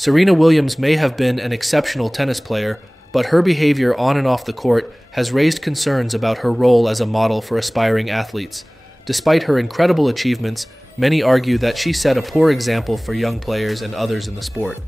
Serena Williams may have been an exceptional tennis player, but her behavior on and off the court has raised concerns about her role as a model for aspiring athletes. Despite her incredible achievements, many argue that she set a poor example for young players and others in the sport.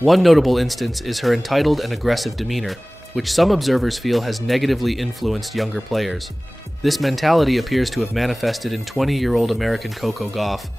One notable instance is her entitled and aggressive demeanor, which some observers feel has negatively influenced younger players. This mentality appears to have manifested in 20 year old American Coco Gauff.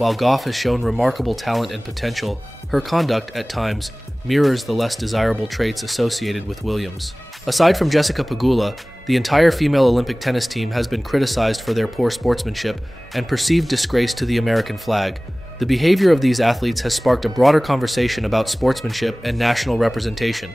While Gauff has shown remarkable talent and potential, her conduct, at times, mirrors the less desirable traits associated with Williams. Aside from Jessica Pegula, the entire female Olympic tennis team has been criticized for their poor sportsmanship and perceived disgrace to the American flag. The behavior of these athletes has sparked a broader conversation about sportsmanship and national representation.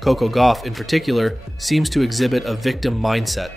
Coco Gauff, in particular, seems to exhibit a victim mindset.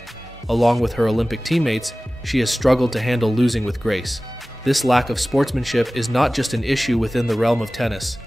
Along with her Olympic teammates, she has struggled to handle losing with grace. This lack of sportsmanship is not just an issue within the realm of tennis.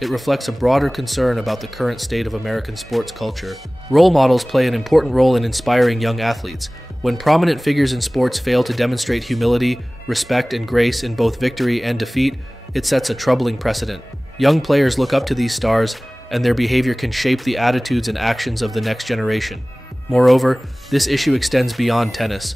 It reflects a broader concern about the current state of American sports culture. Role models play an important role in inspiring young athletes. When prominent figures in sports fail to demonstrate humility, respect, and grace in both victory and defeat, it sets a troubling precedent. Young players look up to these stars and their behavior can shape the attitudes and actions of the next generation. Moreover, this issue extends beyond tennis.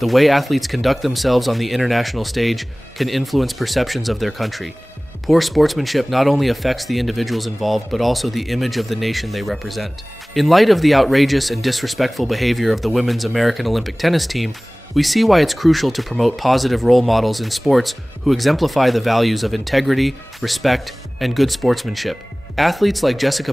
The way athletes conduct themselves on the international stage can influence perceptions of their country. Poor sportsmanship not only affects the individuals involved, but also the image of the nation they represent. In light of the outrageous and disrespectful behavior of the women's American Olympic tennis team, we see why it's crucial to promote positive role models in sports who exemplify the values of integrity, respect, and good sportsmanship. Athletes like Jessica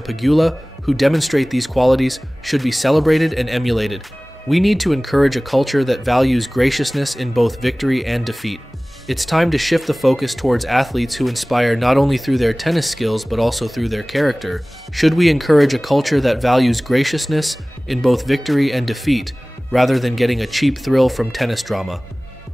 Pegula, who demonstrate these qualities, should be celebrated and emulated. We need to encourage a culture that values graciousness in both victory and defeat. It's time to shift the focus towards athletes who inspire not only through their tennis skills but also through their character. Should we encourage a culture that values graciousness in both victory and defeat, rather than getting a cheap thrill from tennis drama?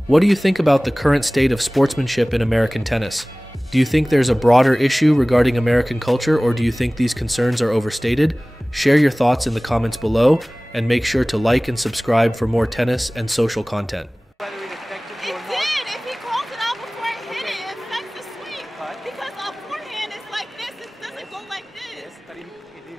What do you think about the current state of sportsmanship in American tennis? Do you think there's a broader issue regarding American culture, or do you think these concerns are overstated? Share your thoughts in the comments below, and make sure to like and subscribe for more tennis and social content.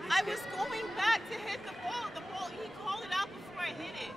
I was going back to hit the ball. The ball, he called it out before I hit it.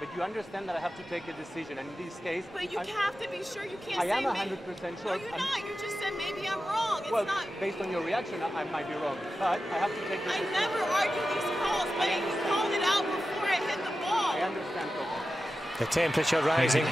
But you understand that I have to take a decision, and in this case, But you I'm- have to be sure. You can't I say am 100% sure. No, you're I'm- not. You just said maybe I'm wrong. It's well, not. based on your reaction, I, I might be wrong. But I have to take the I decision. never argue these calls, but he called it out before I hit the ball. I understand, Coco. The temperature rising,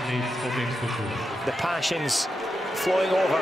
the passions flowing over.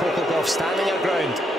Coco Gauff standing her ground.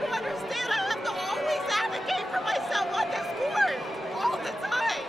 You understand. I have to always advocate for myself on this court all the time.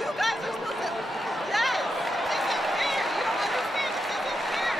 You guys are supposed to. Yes, this isn't fair. You don't understand. This isn't fair.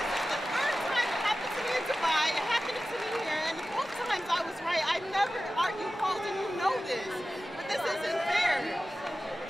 This is the third time it happened to me in Dubai. It happened to me here, and both times I was right. I never argue calls, and you know this. But this isn't fair.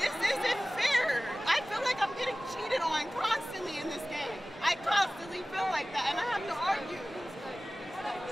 This isn't fair. I feel like I'm getting cheated on constantly in this game. I constantly feel like that, and I have to argue.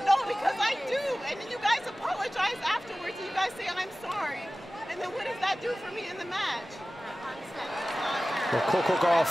No, because I do. And then you guys apologize afterwards, and you guys say, I'm sorry. And then what does that do for me in the match? It's not fair. Well, Coco Gauff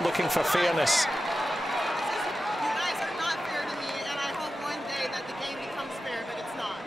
looking for fairness. You guys are not fair to me, and I hope one day that the game becomes fair, but it's not.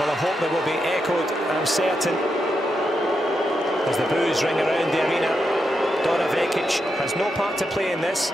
Well, I hope that will be echoed, I'm certain, as the boos ring around the arena. Donna Vekic has no part to play in this.